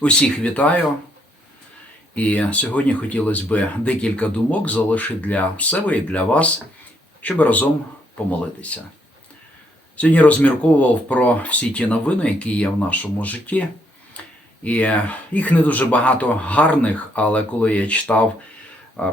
Усіх вітаю. І сьогодні хотілося б декілька думок залишити для себе і для вас, щоб разом помолитися. Сьогодні розмірковував про всі ті новини, які є в нашому житті. І їх не дуже багато гарних, але коли я читав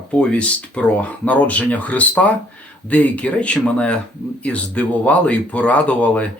повість про народження Христа, деякі речі мене і здивували, і порадували,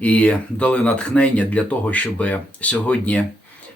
і дали натхнення для того, щоб сьогодні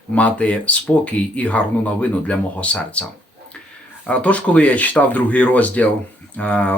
мати спокій і гарну новину для мого серця. Тож, коли я читав другий розділ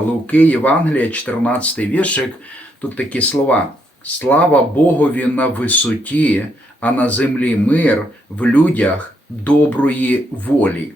Луки, Євангелія, 14 віршик, тут такі слова: Слава Богові на висоті, а на землі мир в людях доброї волі.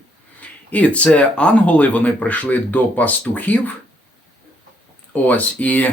І це ангели, вони прийшли до пастухів. Ось, і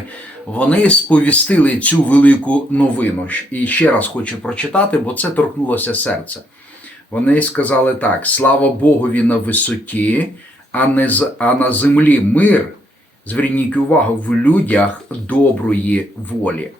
вони сповістили цю велику новину. І ще раз хочу прочитати, бо це торкнулося серця. Вони сказали так: слава Богові на висоті, а, не а на землі мир. Зверніть увагу в людях доброї волі.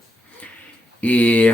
І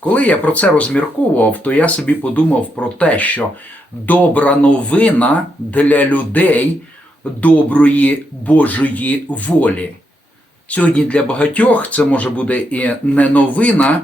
коли я про це розмірковував, то я собі подумав про те, що добра новина для людей доброї Божої волі. Сьогодні для багатьох це може бути і не новина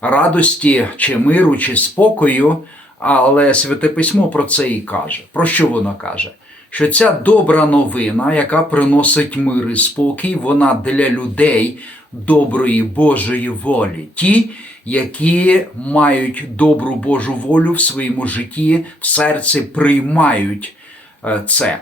радості, чи миру, чи спокою, але Святе Письмо про це і каже. Про що воно каже? Що ця добра новина, яка приносить мир і спокій, вона для людей доброї Божої волі, ті, які мають добру Божу волю в своєму житті, в серці приймають е, це.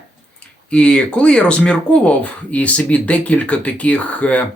І коли я розмірковував і собі декілька таких е,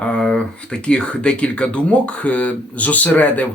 е, таких декілька думок е, зосередив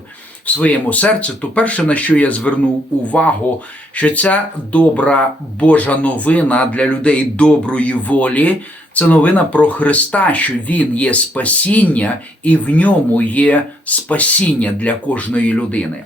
в своєму серці, то перше, на що я звернув увагу, що ця добра Божа новина для людей доброї волі, це новина про Христа, що Він є спасіння, і в ньому є спасіння для кожної людини.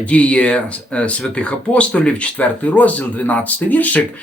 Діє святих апостолів, 4 розділ, 12 віршик.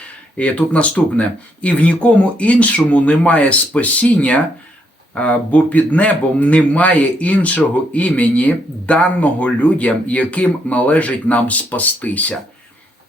Тут наступне: і в нікому іншому немає спасіння, бо під небом немає іншого імені, даного людям, яким належить нам спастися.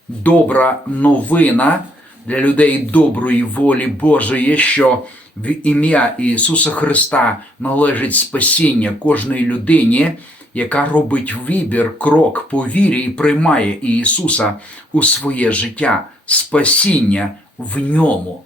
Добра новина для людей доброї волі Божої, що в ім'я Ісуса Христа належить спасіння кожної людині, яка робить вибір, крок по вірі і приймає Ісуса у своє життя, спасіння в ньому.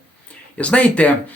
І знаєте,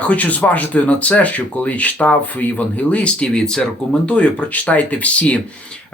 хочу зважити на це, що коли читав євангелистів, і це рекомендую, прочитайте всі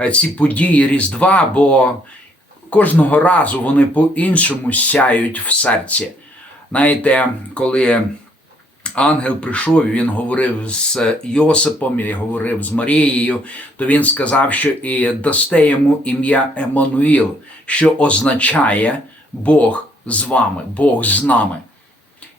е, ці події Різдва, бо кожного разу вони по-іншому сяють в серці. Знаєте, коли ангел прийшов, він говорив з Йосипом, і говорив з Марією, то він сказав, що і дасте йому ім'я Еммануїл, що означає Бог з вами, Бог з нами.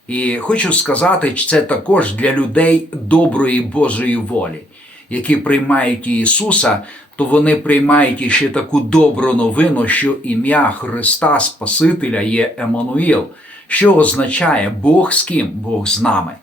І хочу сказати, що це також для людей доброї Божої волі, які приймають Ісуса, то вони приймають іще таку добру новину, що ім'я Христа Спасителя є Еммануїл, що означає Бог з ким, Бог з нами.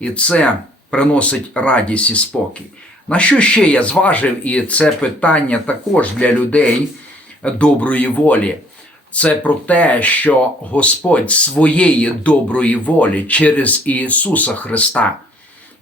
І це приносить радість і спокій. На що ще я зважив, і це питання також для людей доброї волі. Це про те, що Господь своєї доброї волі через Ісуса Христа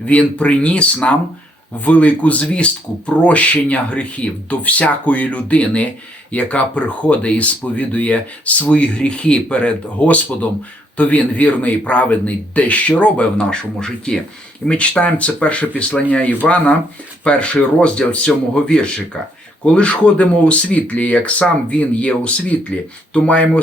Він приніс нам велику звістку прощення гріхів до всякої людини, яка приходить і сповідує свої гріхи перед Господом, то він вірний і праведний дещо робить в нашому житті. І ми читаємо це перше післання Івана, перший розділ сьомого віршика. Коли ж ходимо у світлі, як сам Він є у світлі, то маємо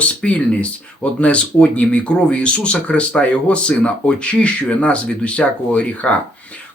спільність одне з однім і крові Ісуса Христа, Його Сина, очищує нас від усякого гріха.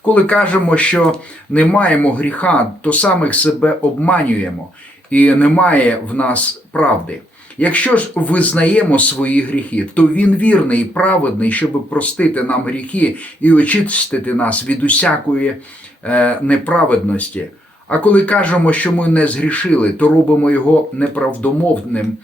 Коли кажемо, що не маємо гріха, то самих себе обманюємо, і немає в нас правди. Якщо ж визнаємо свої гріхи, то він вірний і праведний, щоб простити нам гріхи і очистити нас від усякої е, неправедності. А коли кажемо, що ми не згрішили, то робимо його неправдомовним,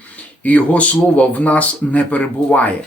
і його слово в нас не перебуває.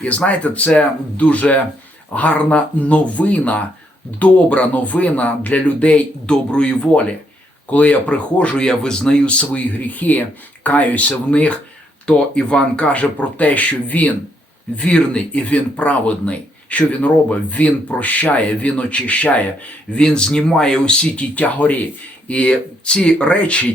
І знаєте, це дуже гарна новина, добра новина для людей доброї волі. Коли я приходжу, я визнаю свої гріхи, каюся в них, то Іван каже про те, що він вірний і він праведний. Що він робить? Він прощає, він очищає, він знімає усі ті тягорі. І ці речі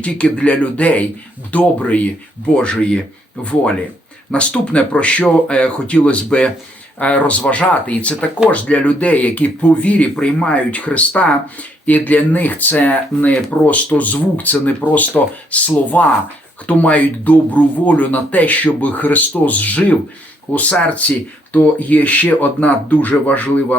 тільки для людей доброї Божої волі. Наступне, про що е, хотілося би е, розважати, і це також для людей, які по вірі приймають Христа, і для них це не просто звук, це не просто слова, хто мають добру волю на те, щоб Христос жив у серці, то є ще одна дуже важлива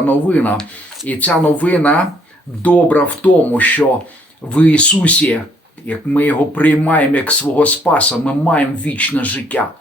новина. І ця новина добра в тому, що в Ісусі, як ми його приймаємо як свого Спаса, ми маємо вічне життя.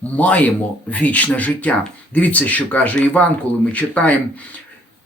Маємо вічне життя. Дивіться, що каже Іван, коли ми читаємо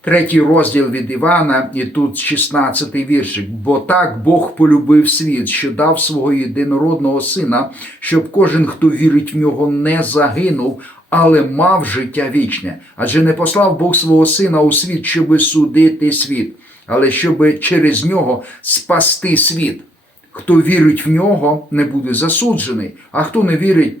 третій розділ від Івана, і тут 16-й віршик. Бо так Бог полюбив світ, що дав свого єдинородного сина, щоб кожен, хто вірить в нього, не загинув, але мав життя вічне. Адже не послав Бог свого сина у світ, щоби судити світ, але щоби через нього спасти світ. Хто вірить в нього, не буде засуджений, а хто не вірить,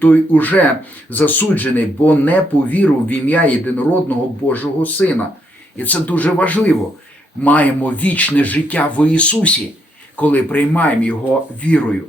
той уже засуджений, бо не повірив в ім'я єдинородного Божого Сина. І це дуже важливо. Маємо вічне життя в Ісусі, коли приймаємо Його вірою.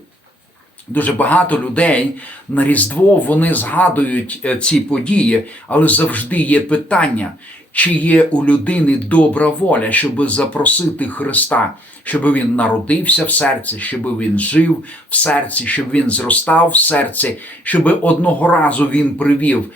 Дуже багато людей на Різдво вони згадують е, ці події, але завжди є питання, чи є у людини добра воля, щоб запросити Христа, щоб він народився в серці, щоб він жив в серці, щоб він зростав в серці, щоб одного разу він привів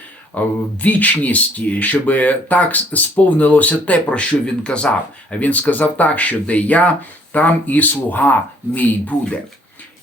вічність, щоб так сповнилося те, про що він казав. А він сказав так, що де я, там і слуга мій буде.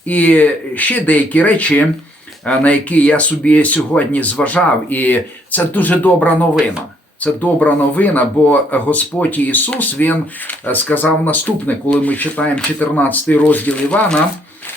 І ще деякі речі, е, на які я собі сьогодні зважав, і це дуже добра новина. Це добра новина, бо Господь Ісус Він е, сказав наступне, коли ми читаємо 14 розділ Івана,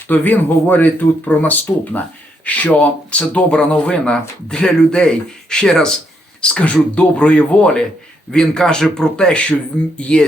то Він говорить тут про наступне, що це добра новина для людей. Ще раз скажу доброї волі. Він каже про те, що є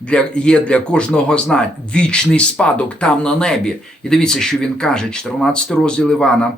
для, є для кожного з нас вічний спадок там на небі. І дивіться, що він каже, 14 розділ Івана.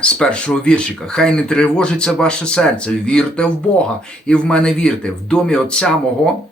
З першого віршика, хай не тривожиться ваше серце, вірте в Бога і в мене вірте. В домі Отця мого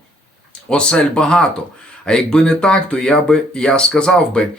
осель багато. А якби не так, то я би я сказав би: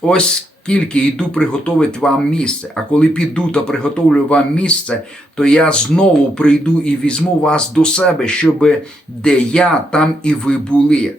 ось тільки йду приготувати вам місце. А коли піду та приготовлю вам місце, то я знову прийду і візьму вас до себе, щоб де я, там і ви були.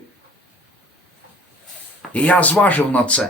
І я зважив на це,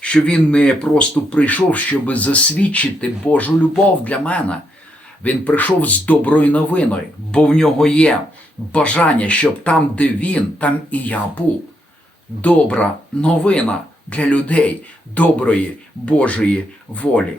що він не просто прийшов, щоб засвідчити Божу любов для мене. Він прийшов з доброю новиною, бо в нього є бажання, щоб там, де він, там і я був. Добра новина для людей доброї Божої волі.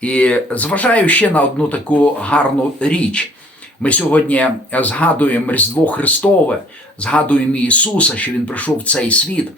І зважаю ще на одну таку гарну річ. Ми сьогодні згадуємо Різдво Христове, згадуємо Ісуса, що Він прийшов в цей світ.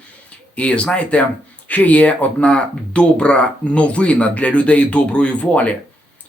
І знаєте, ще є одна добра новина для людей доброї волі,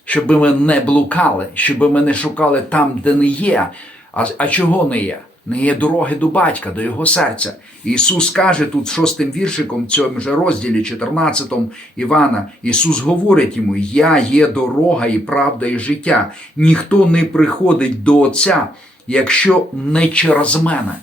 щоб ми не блукали, щоб ми не шукали там, де не є. А, а чого не є? Не є дороги до батька, до його серця. Ісус каже тут шостим віршиком, в цьому же розділі, 14 Івана, Ісус говорить йому: Я є дорога і правда, і життя. Ніхто не приходить до Отця, якщо не через мене.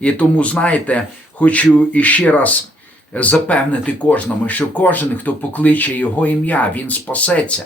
І тому, знаєте, хочу іще раз запевнити кожному, що кожен, хто покличе Його ім'я, Він спасеться.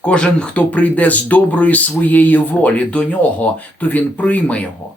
Кожен, хто прийде з доброї своєї волі до нього, то він прийме його.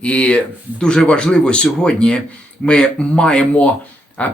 І дуже важливо сьогодні ми маємо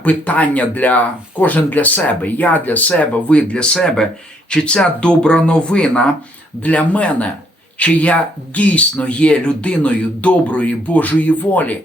питання для кожен для себе, я для себе, ви для себе. Чи ця добра новина для мене, чи я дійсно є людиною доброї Божої волі,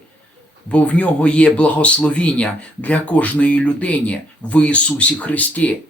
бо в нього є благословіння для кожної людини в Ісусі Христі.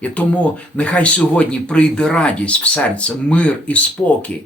І тому нехай сьогодні прийде радість в серце, мир і спокій.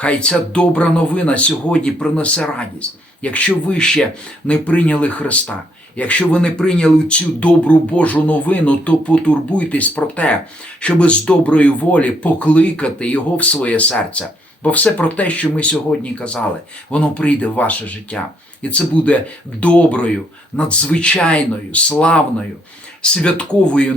Хай ця добра новина сьогодні принесе радість. Якщо ви ще не прийняли Христа, якщо ви не прийняли цю добру Божу новину, то потурбуйтесь про те, щоб з доброї волі покликати Його в своє серце. Бо все про те, що ми сьогодні казали, воно прийде в ваше життя. І це буде доброю, надзвичайною, славною, святковою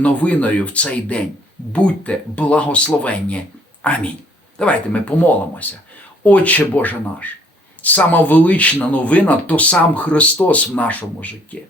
новиною в цей день. Будьте благословенні. Амінь. Давайте ми помолимося. Отче Боже наш, сама велична новина то сам Христос в нашому житті.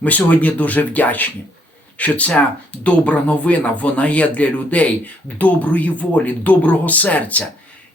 Ми сьогодні дуже вдячні, що ця добра новина вона є для людей доброї волі, доброго серця.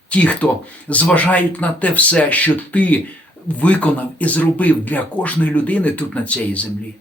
Ті, хто зважають на те все, що ти виконав і зробив для кожної людини тут на цій землі.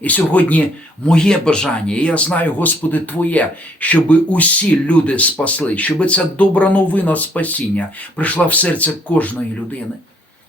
І сьогодні моє бажання, і я знаю, Господи, Твоє, щоб усі люди спасли, щоб ця добра новина спасіння прийшла в серце кожної людини.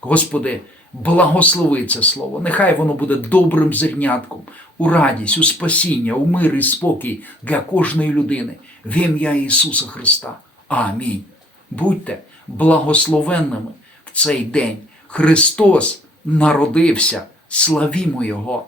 Господи, благослови це слово. Нехай воно буде добрим зернятком у радість, у спасіння, у мир і спокій для кожної людини. В ім'я Ісуса Христа. Амінь. Будьте благословенними в цей день. Христос народився, славімо Його.